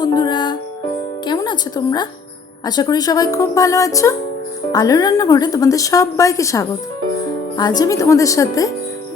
বন্ধুরা? কেমন আছো তোমরা? আশা করি সবাই খুব ভালো আছো। আলোর রান্নাঘরে তোমাদের সবাইকে স্বাগত। আজ আমি তোমাদের সাথে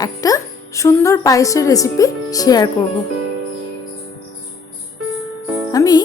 একটা সুন্দর পায়েসের রেসিপি শেয়ার করব। আমি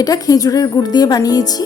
এটা খেজুরের গুড় দিয়ে বানিয়েছি।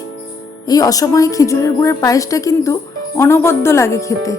এই অসময়ে খেজুরের গুড়ের পায়েসটা কিন্তু অনবদ্য লাগে খেতে।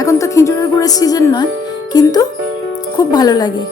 এখন তো খেজুরের গুড়ের সিজন নয়, কিন্তু খুব ভালো লাগে।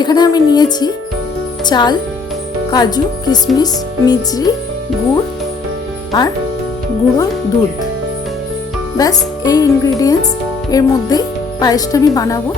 এখানে আমি নিয়েছি চাল, কাজু, কিশমিশ মিচড়ি গুড় আর গুঁড়ো দুধ। ব্যাস, এই ইনগ্রিডিয়েন্টস এর মধ্যেই পায়েসটা আমি বানাবো।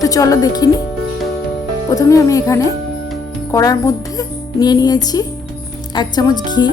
তো চলো দেখিনি প্রথমে আমি এখানে কড়ার মধ্যে নিয়ে নিয়েছি এক চামচ ঘি।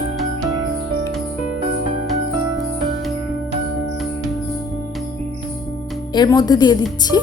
এর মধ্যে দিয়ে দিচ্ছি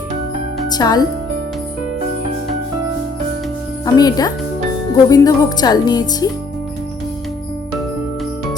চাল আমি এটা গোবিন্দভোগ চাল নিয়েছি।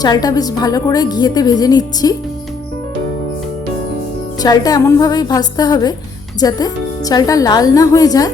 চালটা বেশ ভালো করে ঘিয়েতে ভেজে নিচ্ছি। চালটা এমনভাবেই ভাজতে হবে যাতে চালটা লাল না হয়ে যায়,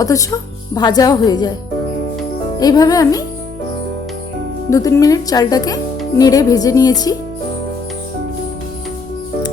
অথচ ভাজাও হয়ে যায়। এইভাবে আমি দু তিন মিনিট চালটাকে নেড়ে ভেজে নিয়েছি।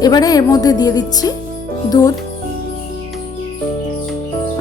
এবারে এর মধ্যে দিয়ে দিচ্ছি দুধ।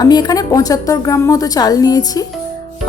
আমি এখানে পঁচাত্তর গ্রাম মতো চাল নিয়েছি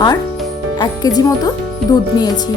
আর এক কেজি মতো দুধ নিয়েছি।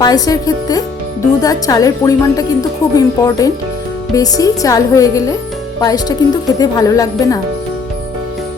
পায়েসের ক্ষেত্রে দুধ আর চালের পরিমাণটা কিন্তু খুব ইম্পর্টেন্ট বেশি চাল হয়ে গেলে পায়েসটা কিন্তু খেতে ভালো লাগবে না।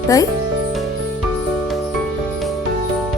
তাই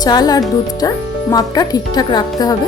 চাল আর দুধটার মাপটা ঠিকঠাক রাখতে হবে।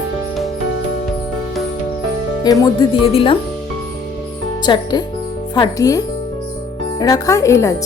এর মধ্যে দিয়ে দিলাম চারটে ফাটিয়ে রাখা এলাচ।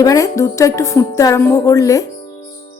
এবারে দুধটা একটু ফুটতে আরম্ভ করলে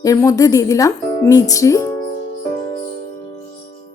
এর মধ্যে দিয়ে দিলাম মিছরি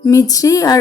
মিছরি আর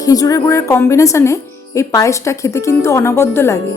খেজুরের গুড়ের কম্বিনেশনে এই পায়েসটা খেতে কিন্তু অনবদ্য লাগে।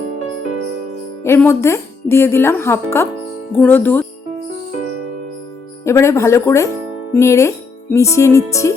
এর মধ্যে দিয়ে দিলাম হাফ কাপ গুঁড়ো দুধ। এবারে ভালো করে নেড়ে মিশিয়ে নিচ্ছি।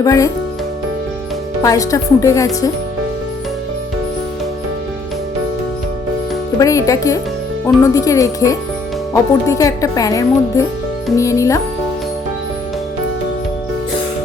এবারে পায়েসটা ফুটে গেছে। এবারে এটাকে অন্যদিকে রেখে অপর দিকে একটা প্যানের মধ্যে নিয়ে নিলাম।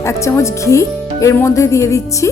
এক চামচ ঘি এর মধ্যে দিয়ে দিচ্ছি।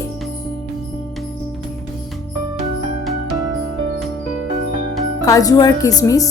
কাজু আর কিশমিশ।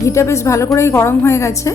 ঘিটা বেশ ভালো করেই গরম হয়ে গেছে।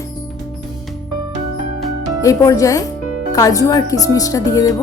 এই পর্যায়ে কাজু আর কিশমিশটা দিয়ে দেব।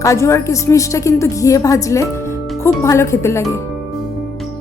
কাজু আর কিশমিশটা কিন্তু ঘিয়ে ভাজলে খুব ভালো খেতে লাগে।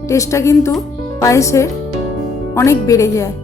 টেস্টটা কিন্তু পায়েসের অনেক বেড়ে যায়।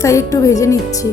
তাই একটু ভেজে নিচ্ছি।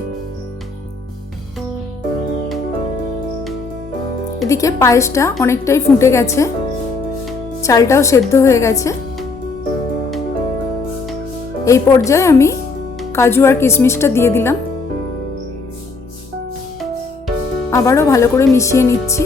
এদিকে পায়েসটা অনেকটাই ফুটে গেছে। চালটাও সেদ্ধ হয়ে গেছে। এই পর্যায়ে আমি কাজু আর কিশমিশটা দিয়ে দিলাম। আবারও ভালো করে মিশিয়ে নিচ্ছি।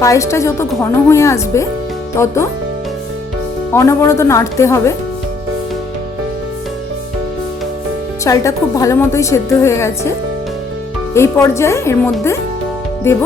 পায়েসটা যত ঘন হয়ে আসবে, তত অনবরত নাড়তে হবে। চালটা খুব ভালো মতোই সেদ্ধ হয়ে গেছে। এই পর্যায়ে এর মধ্যে দেব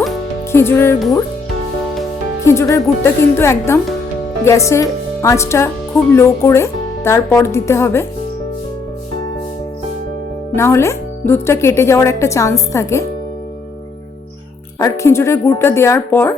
খেজুরের গুড়। খেজুরের গুড়টা কিন্তু একদম গ্যাসের আঁচটা খুব লো করে তারপর দিতে হবে। না হলে দুধটা কেটে যাওয়ার একটা চান্স থাকে। আর খেজুরের গুড়টা দেওয়ার পর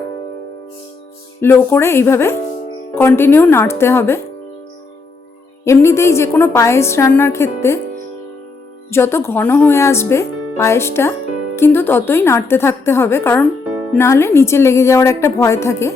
লো করে এইভাবে কন্টিনিউ নাড়তে হবে। এমনিতেই যে কোনো পায়েস রান্নার ক্ষেত্রে যত ঘন হয়ে আসবে পায়েসটা, কিন্তু ততই নাড়তে থাকতে হবে, কারণ নাহলে নিচে লেগে যাওয়ার একটা ভয় থাকে।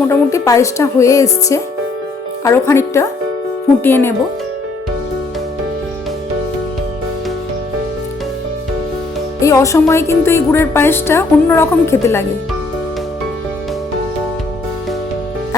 মোটামুটি পায়েসটা হয়ে এসছে আরও খানিকটা ফুটিয়ে নেব। এই অসময়ে কিন্তু এই গুড়ের পায়েসটা অন্যরকম খেতে লাগে।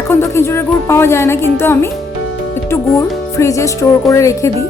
এখন তো খেজুরের গুড় পাওয়া যায় না, কিন্তু আমি একটু গুড় ফ্রিজে স্টোর করে রেখে দিই।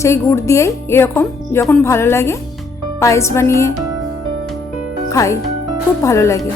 সেই গুড় দিয়েই এরকম যখন ভালো লাগে, পায়েস বানিয়ে খাই, খুব ভালো লাগে।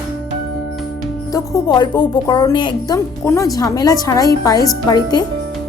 খুব অল্প উপকরণে একদম কোনো ঝামেলা ছাড়াই পায়েস বাড়িতে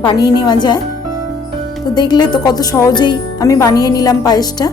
বানিয়ে নেওয়া যায়। তো দেখলে তো কত সহজেই আমি বানিয়ে নিলাম পায়েসটা।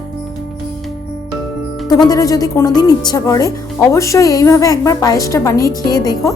তোমাদেরও যদি কোনো দিন ইচ্ছা করে, অবশ্যই এইভাবে একবার পায়েসটা বানিয়ে খেয়ে দেখো।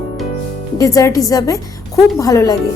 ডেজার্ট হিসাবে খুব ভালো লাগে।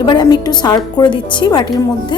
এবারে আমি একটু সার্ভ করে দিচ্ছি বাটির মধ্যে।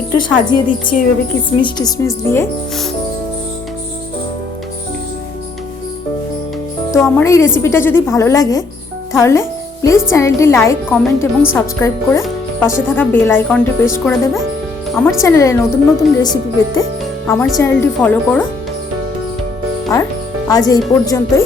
একটু সাজিয়ে দিচ্ছি এইভাবে কিশমিশ টিশমিশ দিয়ে। তো আমার এই রেসিপিটা যদি ভালো লাগে, তাহলে প্লিজ চ্যানেলটি লাইক কমেন্ট এবং সাবস্ক্রাইব করে পাশে থাকা বেল আইকনটি প্রেস করে দেবে। আমার চ্যানেলে নতুন নতুন রেসিপি পেতে আমার চ্যানেলটি ফলো করো। আর আজ এই পর্যন্তই।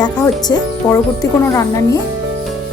দেখা হচ্ছে পরবর্তী কোনো রান্না নিয়ে।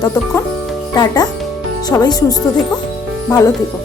ততক্ষণ টাটা, সবাই সুস্থ থেকো, ভালো থেকো।